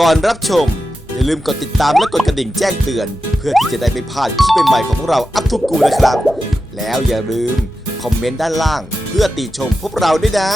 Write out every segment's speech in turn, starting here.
ก่อนรับชม อย่าลืมกดติดตามและกดกระดิ่งแจ้งเตือน เพื่อที่จะได้ไม่พลาดคลิปใหม่ๆของพวกเราอัพทุกกูนะครับ แล้วอย่าลืมคอมเมนต์ด้านล่าง เพื่อติชมพวกเราด้วยนะ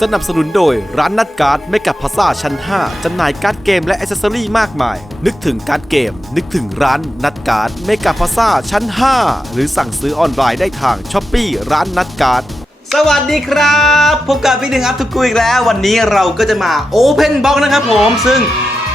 สนับสนุนโดยร้านนัดการ์ดเมกับพาซ่าชั้น 5จำหน่ายการ์ดเกมและอ c เซสซอรี่มากมาย นึกถึงการ์ดเกม นึกถึงร้านนัดการ์ดเมกับพาซ่าชั้น 5 หรือสั่งซื้อออนไลน์ได้ทางช้อปปี้ร้านนัดการ์ด สวัสดีครับพบกับพี่หนึ่งอัพทุกกุยอีกแล้ว วันนี้เราก็จะมา Open Box นะครับผมซึ่ง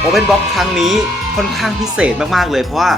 Open Box ครั้งนี้ค่อนข้างพิเศษมากๆเลย เพราะว่า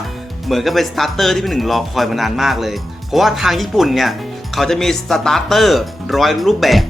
เหมือนกับเป็นสตาร์เตอร์ที่พี่หนึ่งรอคอยมานานมากเลย เพราะว่าทางญี่ปุ่นเนี่ย เขาจะมีสตาร์เตอร์ร้อยรูปแบบ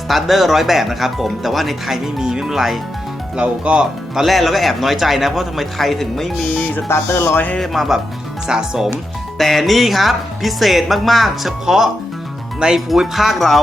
สตาร์เตอร์ร้อยแบบนะครับผมแต่ว่าในไทยไม่มีไม่เป็นไร เราก็ตอนแรกเราก็แอบน้อยใจนะเพราะทำไมไทยถึงไม่มีสตาร์เตอร์ร้อยให้มาแบบสะสม แต่นี่ครับพิเศษมากๆ เฉพาะ ในภูมิภาคเรา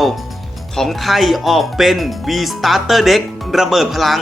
ของไทยออกเป็น V Starter Deck ระเบิดพลัง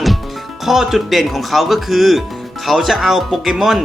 ข้อจุดเด่นของเขาก็คือ เขาจะเอาโปเกมอน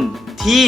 ที่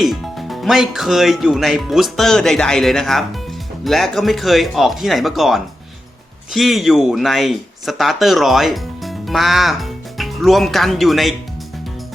ไม่เคยอยู่ในบูสเตอร์ใด ๆ เลยนะครับ และก็ไม่เคยออกที่ไหนมาก่อน ที่อยู่ในสตาร์เตอร์ร้อยมารวมกันอยู่ใน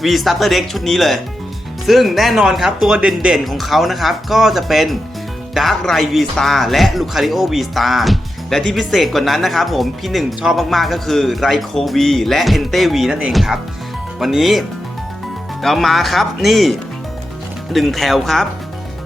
V Starter Deck ชุดนี้เลย ซึ่งแน่นอนครับตัวเด่นๆของเขานะครับ ก็จะเป็น Dark r i V Star และ Lucario V Star และที่พิเศษกว่านั้นนะครับผมพี่หนึ่งชอบมากๆก็คือ r a i k o V และ Ente V นั่นเองครับ วันนี้เรามาครับนี่1แถวครับ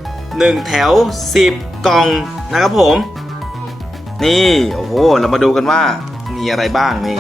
1แถว 10 กล่องนะครับผม นี่โอ้โหเรามาดูกันว่ามีอะไรบ้างนี่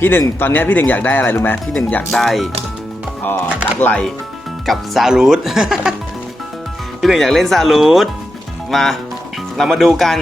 พี่หนึ่งตอนนี้พี่หนึ่งอยากได้อะไรรู้ไหมพี่หนึ่งอยากได้อ่อดักไลกับซารูทพี่หนึ่งอยากเล่นซารูท มา เรามาดูกัน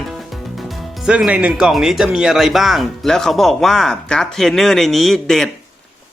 ซึ่งในหนึ่งกล่องนี้จะมีอะไรบ้าง แล้วเขาบอกว่าการ์ดเทรนเนอร์ในนี้เด็ด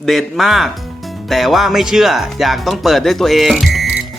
เด็ดมาก แต่ว่าไม่เชื่อ อยากต้องเปิดด้วยตัวเอง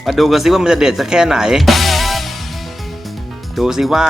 มาดูกันซิว่ามันจะเด็ดสักแค่ไหน ดูซิว่า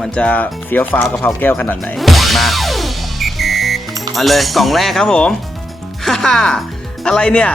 มันจะเฟี้ยวฟ้าวกระเพราแก้วขนาดไหน มา มาเลยกล่องแรกครับผมฮ่าฮ่าอะไรเนี่ย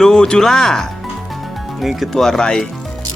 ลูจูล่า นี่คือตัวอะไร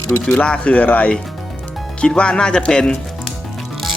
ลูจูล่าคืออะไร คิดว่าน่าจะเป็น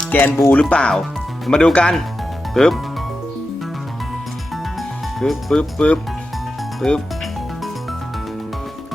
แกนบูหรือเปล่า มาดูกันปึ๊บปึ๊บปึ๊บปึ๊บปึ๊บ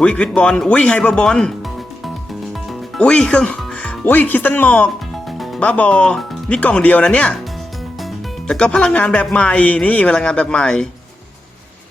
อุ้ยควิดบอลอุ้ยไฮเปอร์บอลอุ้ยเครื่องอุ้ยคริสตันหมอกบ้าบอ นี่กล่องเดียวนะเนี่ยแล้วก็พลังงานแบบใหม่นี่พลังงานแบบใหม่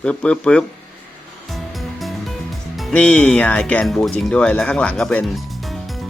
ปึ๊บปึ๊บปึ๊บ นี่ไงแกนบูจริงด้วย แล้วข้างหลังก็เป็น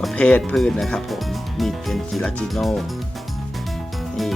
ประเภทพืชนะครับผมนี่เป็นจิราจิโนนี่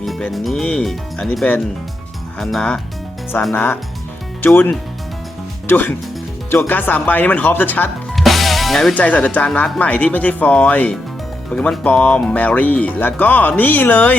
มีเป็นนี่อันนี้เป็นฮานะซานะจุนจุนโจกการสามใบนี่มันฮอปชัดๆงานวิจัยศาสตราจารย์นัดใหม่ที่ไม่ใช่ฟอยล์โปเกมอนปอมแมรี่ แล้วก็นี่เลย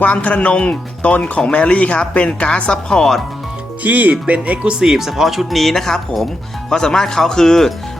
ความทะนงตนของแมรี่ครับ เป็นการ์ดซัพพอร์ต ที่เป็น e x c l u s i v e เฉพาะชุดนี้นะครับผมความสามารถเขาคือ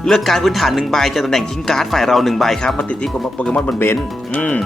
เลือกการพื้นฐานหนึ่งใบจะตำแหน่งทิ้งการ์ดฝ่ายเราหนึ่งใบครับมาติดที่โปเกมอนบนเบนซ์อืม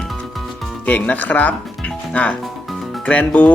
เก่งนะครับอะแกรนบู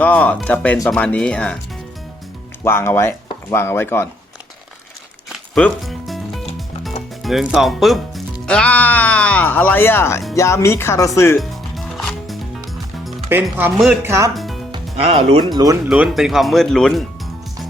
ก็จะเป็นประมาณนี้อะวางเอาไว้ วางเอาไว้ก่อนปึ๊บหนึ่งสองปึ๊บอ่าอะไรอะ ยามิคาราสึเป็นความมืดครับ อ่าลุ้นลุ้นลุ้นเป็นความมืดลุ้น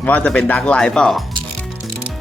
ว่าจะเป็นดาร์กไลท์เปล่า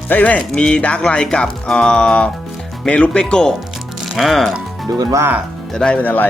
เฮ้ยไม่มีดาร์กไลท์กับเอ่อเมลุเปโกะอ่าดูกันว่าจะได้เป็นอะไร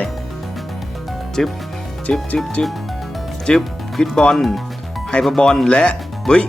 จึ๊บจึ๊บจึ๊บจึ๊บจึ๊บควิดบอลไฮเปอร์บอลและเฮ้ย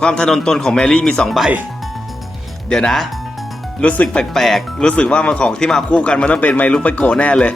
ความทะนนตนของแมรี่มี 2 ใบ เดี๋ยวนะ รู้สึกแปลกๆ รู้สึกว่ามันของที่มาคู่กันมันต้องเป็นไมลุเปโกะแน่เลย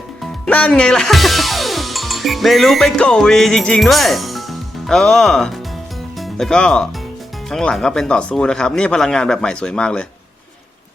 นั่นไงล่ะ ไม่รู้ไปโกวีจริง ๆ ด้วย เออ แล้วก็ข้างหลังก็เป็นต่อสู้นะครับ นี่พลังงานแบบใหม่สวยมากเลย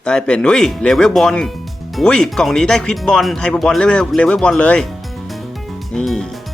ได้เป็น อุ้ยเลเวลบอล อุ้ยกล่องนี้ได้ควิดบอลไฮเปอร์บอลเลเวลเลเวลบอลเลย นี่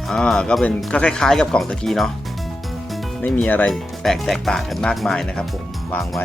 อ่า ก็เป็นก็คล้าย ๆ กับกล่องตะกี้เนาะ ไม่มีอะไรแปลกแตกต่างกันมากมายนะครับผม วางไว้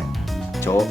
โชว์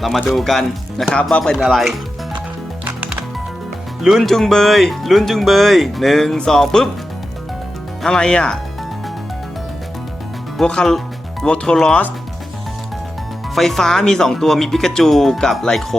เรามาดูกันนะครับว่าเป็นอะไร ลุ้นจุงเบย ลุ้นจุงเบยหนึ่งสองปุ๊บ อะไรอะวอคาวอโทลอสไฟฟ้ามี 2 ตัวมีปิกาจูกับไลโค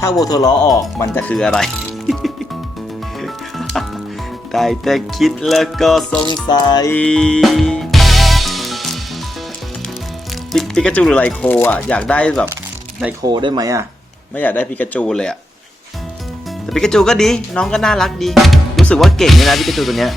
ถ้าโวโทลอออกมันจะคืออะไร ได้แต่คิดแล้วก็สงสัยปิปิกาจูหรือไลโคอะ อยากได้แบบไลโคได้ไหมอะ ไม่อยากได้ปิกาจูเลยอะ แต่ปิกาจูก็ดี น้องก็น่ารักดี รู้สึกว่าเก่งเลยนะปิกาจูตัวเนี้ย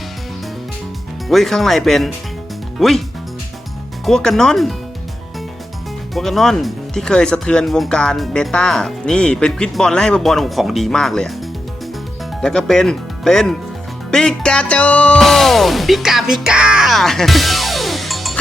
อุ้ยข้างในเป็นอุ้ยกัวกันนอนกัวกันนอนที่เคยสะเทือนวงการเบต้านี่เป็นควิดบอลและให้บอลของดีมากเลยอะแล้วก็เป็นเป็นปิกาจูปิกาปิกา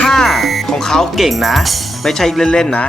ท่าของเขาเก่งนะ ไม่ใช่เล่นๆนะ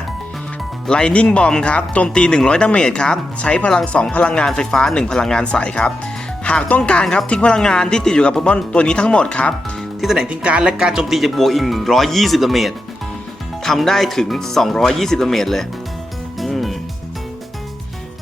Lightning Bomb ครับโจมตี 100ดาเมจครับ ใช้พลัง 2 พลังงานไฟฟ้า 1 พลังงานสายครับ หากต้องการครับทิ้งพลังงานที่ติดอยู่กับโปเกมอนตัวนี้ทั้งหมดครับ ที่ตำแหน่งทิ้งการและการโจมตีจะบวกอีก120ดาเมจทำได้ถึง 220ดาเมจเลย อืม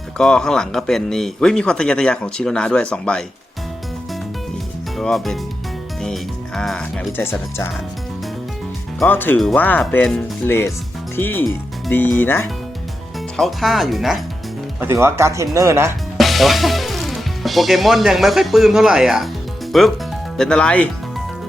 แล้วก็ข้างหลังก็เป็นนี่เฮ้ยมีความทะเยอทะยานของชิโรนาด้วย 2 ใบ นี่แล้วก็เป็นนี่อ่างานวิจัยศาสตราจารย์ ก็ถือว่าเป็นเลส ที่ดีนะเขาท่าอยู่นะหมายถึงว่าการ์ดเทนเนอร์นะ แต่ว่าโปเกมอนยังไม่ค่อยปลื้มเท่าไหร่อะปึ๊บเป็นอะไร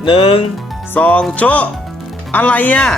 หนึ่งสองโชอะไรอะ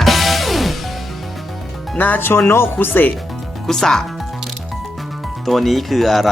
นาโชโนคุเซคุสะตัวนี้คืออะไร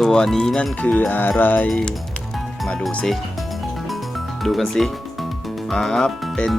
ตัวนี้นั่นคืออะไร มาดูสิ ดูกันสิมาครับเป็น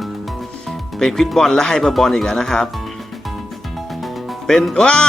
เป็นควิดบอลและไฮเปอร์บอลอีกแล้วนะครับ เป็นว้า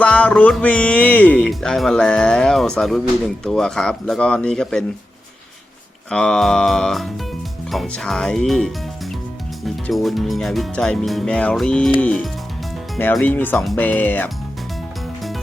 ซารูทวีได้มาแล้วซารูทวีหนึ่งตัวครับ แล้วก็นี่ก็เป็นออของใช้ มีจูน มีงานวิจัย มีแมรี่ แมรี่มี 2 แบบ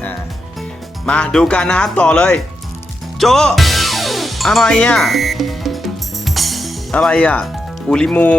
อ่า มาดูกันนะครับต่อเลย โจ อะไรอะ อะไรอะ อูริมู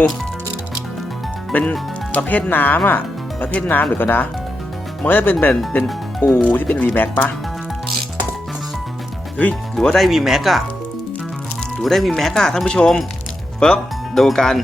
เป็นประเภทน้ำอะ ประเภทน้ำเดี๋ยวก่อนนะ มันก็จะเป็นเป็นเป็นปูที่เป็น VMAX ปะเฮ้ยหรือว่าได้ VMAX อะหรือว่าได้ VMAX อะท่านผู้ชมปึ๊บดูกัน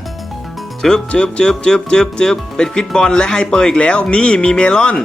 จึบจึบจึบจึบจึบจึบเป็นควิดบอลและไฮเปอร์อีกแล้ว นี่มีเมลอน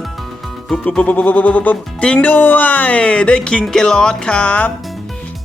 ปุ๊บปุ๊บปุ๊บปุ๊บปุ๊บปุ๊บปุ๊บจริงด้วย ได้คิงเกลอสครับ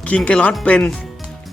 คิงเกลอสเป็น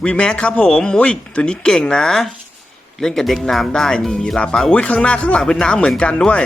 VMAX ครับผม อุ้ย ตัวนี้เก่งนะ เล่นกับเด็กน้ำได้นี่มีลาปลาอุ้ยข้างหน้าข้างหลังเป็นน้ำเหมือนกันด้วย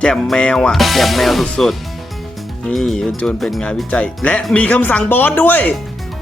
แจมแมวอะแจมแมวสุดๆ นี่จูนเป็นงานวิจัย และมีคำสั่งบอสด้วย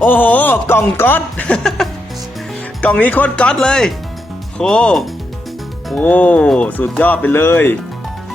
โอ้โห กล่องก๊อตกล่องนี้โคตรก๊อตเลยโอ้โอ้สุดยอดไปเลย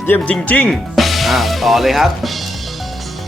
เยี่ยมจริงๆอ่าต่อเลยครับ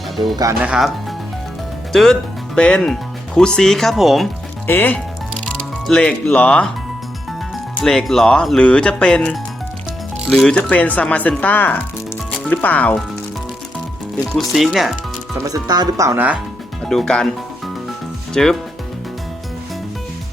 มาดูกันนะครับ จืดเป็นคูซีครับผม เอ๊ะเหล็กเหรอ เหล็กหรอ หรือจะเป็น หรือจะเป็นซามาเซนต้าหรือเปล่า เป็นกูซิกเนี่ยซามาเซนต้าหรือเปล่านะ มาดูกัน จึ๊บ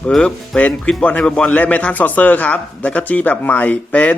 ปึ๊บ เป็นควิดบอลไฮเปอร์บอลและเมทัลซอเซอร์ครับ แล้วก็จีแบบใหม่เป็น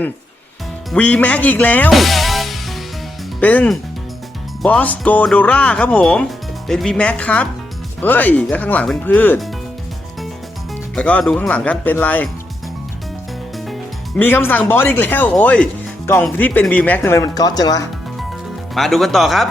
V Max อีกแล้ว เป็นบอสโกโดราครับผม เป็น V Max ครับ เฮ้ย แล้วข้างหลังเป็นพืช แล้วก็ดูข้างหลังกันเป็นอะไร มีคำสั่งบอสอีกแล้ว โอ้ย กล่องที่เป็น B Max ทำไมมันก๊อตจังวะ มาดูกันต่อครับ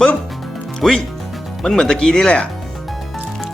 ปึ๊บอุ้ยมันเหมือนตะกี้นี่เลยอะ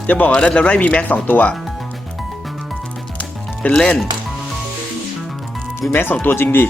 จะบอกว่าเราได้ V Max สองตัว เป็นเล่น V Max สองตัวจริงดิ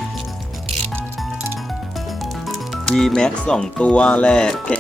V Max สองตัวแหละแก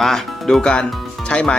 มาดูกันใช่ไหม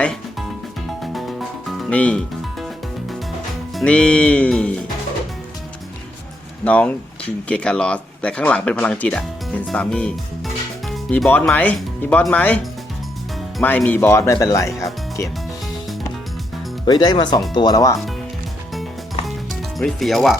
นี่ นี่ น้องคิงเกกาลอส แต่ข้างหลังเป็นพลังจิตอะเป็นซามี่มีบอสไหมมีบอสไหมไม่มีบอสไม่เป็นไรครับ เก็บเฮ้ยได้มาสองตัวแล้วอะเฮ้ยเฟี้ยวอะ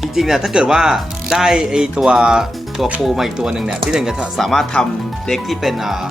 จริงๆเนี่ยถ้าเกิดว่าได้ไอตัวตัวปูมาอีกตัวหนึ่งเนี่ยพี่หนึ่งจะสามารถทำเด็กที่เป็นอ่า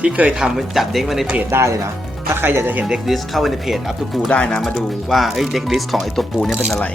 ที่เคยทำจัดเด็กมาในเพจได้เลยนะ ถ้าใครอยากจะเห็นเด็กลิสเข้าไปในเพจอัพตูกูได้นะ มาดูว่าเด็กลิสของไอตัวปูเนี่ยเป็นอะไร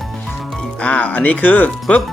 อ่า อันนี้คือปุ๊บ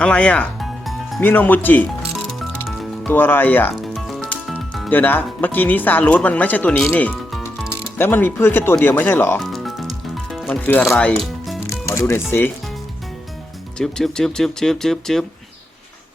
อะไรอะ มิโนมุจิ ตัวอะไรอะ เดี๋ยวนะ เมื่อกี้นี้ซารูทมันไม่ใช่ตัวนี้นี่ แล้วมันมีพืชแค่ตัวเดียวไม่ใช่หรอ มันคืออะไร ขอดูหน่อยสิจึ๊บจึ๊บจึ๊บจึ๊บจึ๊บจึ๊บจึ๊บ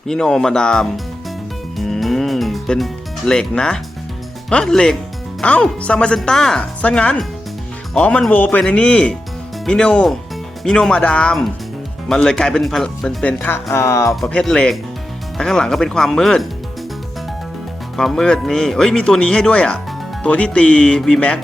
มิโนมาดาม อืม เป็นเหล็กนะฮะเหล็ก เอ้าซามาเซนต้าซะงั้น อ๋อ มันโวเป็นไอ้นี่ มิโน มิโนมาดาม มันเลยกลายเป็นเป็นเป็นท่าอ่าประเภทเหล็กแล้วข้างหลังก็เป็นความมืด ความมืดนี่ เอ้ย มีตัวนี้ให้ด้วยอะ ตัวที่ตี VMAX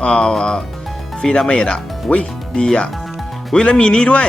เอ่อฟรีดาเมจอะอุ้ย ดีอะอุ้ย แล้วมีนี่ด้วย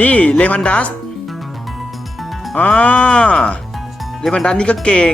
นี่ เลพันดัสอ่าเลพันดัสนี่ก็เก่ง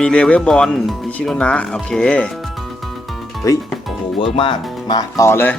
มีเลเวลบอลมีชิโรนะ โอเค เฮ้ย โอ้โห เวิร์กมาก มาต่อเลย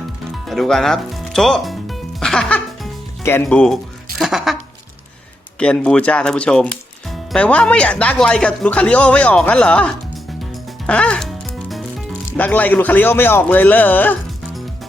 มาดูกันครับ โชว์แกนบู แกนบูจ้าท่านผู้ชม แปลว่าไม่ดักไลกับลูคาริโอไม่ออกงั้นเหรอ ฮะ ดักไลกับลูคาริโอไม่ออกเลยเหรอ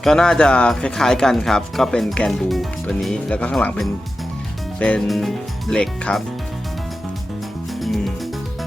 ก็น่าจะคล้ายๆกันครับ ก็เป็นแกนบูตัวนี้ แล้วก็ข้างหลังเป็น เป็นเหล็กครับ อืม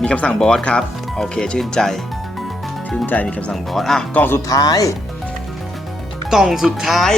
มีคำสั่งบอสครับ โอเคชื่นใจ ชื่นใจมีคำสั่งบอสอะกล่องสุดท้าย กล่องสุดท้าย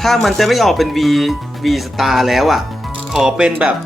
ถ้ามันจะไม่ออกเป็น V V Star แล้วอะ ขอเป็นแบบ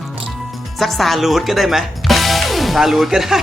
ซักซารูทก็ได้ไหมซารูทก็ได้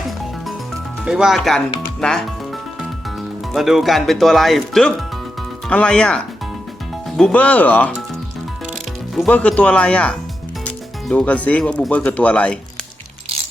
ไม่ว่ากันนะ มาดูกันเป็นตัวอะไรจึ๊บอะไรอะบูเบอร์เหรอบูเบอร์คือตัวอะไรอะ ดูกันซิว่าบูเบอร์คือตัวอะไร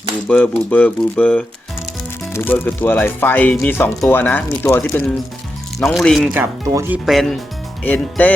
บูเบอร์บูเบอร์บูเบอร์บูเบอร์คือตัวอะไรไฟมี 2 ตัวนะ มีตัวที่เป็นน้องลิงกับตัวที่เป็นเอนเต้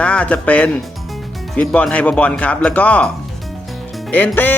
น่าจะเป็นฟิตบอลไฮเปอร์บอลครับ แล้วก็เอนเต้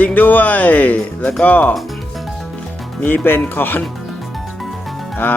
จริงด้วย แล้วก็มีเป็นคอนอ่า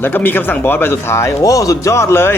แล้วก็มีคำสั่งบอสใบสุดท้าย โอ้ สุดยอดเลย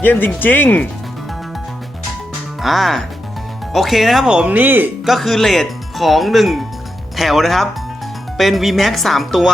เยี่ยมจริง ๆ อ่า โอเคนะครับผมนี่ก็คือเลทของ 1 แถวนะครับ เป็น VMAX 3 ตัว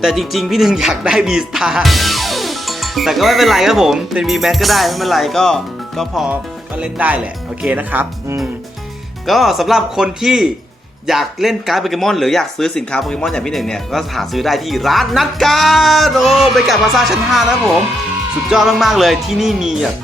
แต่จริง ๆ พี่หนึ่งอยากได้ V Star แต่ก็ไม่เป็นไรครับผมเป็น VMAX ก็ได้ไม่เป็นไรก็ก็พอก็เล่นได้แหละโอเคนะครับอืมก็สำหรับคนที่อยากเล่นการ์ดโปเกมอนหรืออยากซื้อสินค้าโปเกมอนอย่างพี่หนึ่งเนี่ยก็หาซื้อได้ที่ร้านนัดการ์ดโอ้ไปกับพาซาชั้น5นะครับผม สุดยอดมากๆเลยที่นี่มีแบบ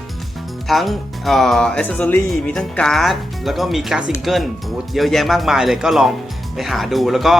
ทั้งเอ่ออ c เซอรี่มีทั้งการ์ด แล้วก็มีการ์ดซิงเกิลโอ้โหเยอะแยะมากมายเลยก็ลองไปหาดู แล้วก็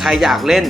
ใครอยากเล่น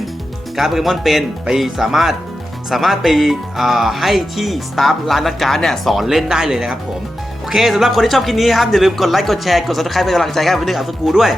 การ์ดโปเกมอนเป็นไปสามารถสามารถไปเออให้ที่สตาฟร้านนักการ์ดเนี่ยสอนเล่นได้เลยนะครับผมโอเคสำหรับคนที่ชอบคลิปนี้ครับอย่าลืมกดไลค์กดแชร์กด subscribe เป็นกำลังใจให้พี่หนึ่งอัลสกูด้วย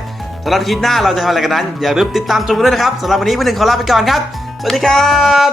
สำหรับคลิปหน้าเราจะทำอะไรกันนั้น อย่าลืมติดตามชมกันด้วยนะครับสำหรับวันนี้พี่หนึ่งขอลาไปก่อนครับ สวัสดีครับ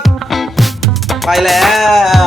ไปแล้ว